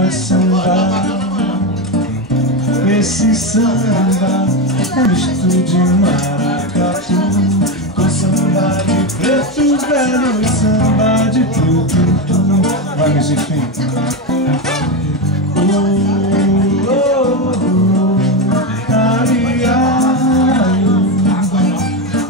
é samba Esse samba é misto de maracatu Com samba de preto velho samba de tudo Vai, mas enfim Oh, oh, oh, ai, ai, oh.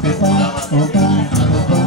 Opa, opa, opa.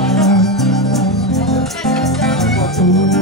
Mas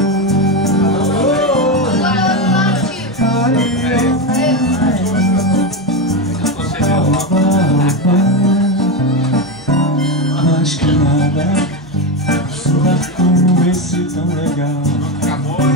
tão legal.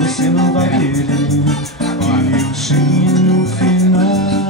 Você não vai querer Que eu chegue no final.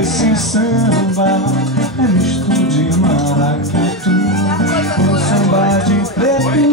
Esse samba É misto de maracatu Com samba de preto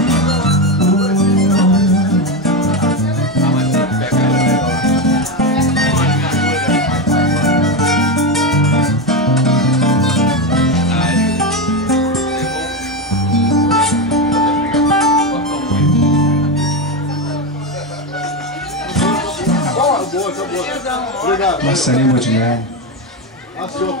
Marcelinho Montenegro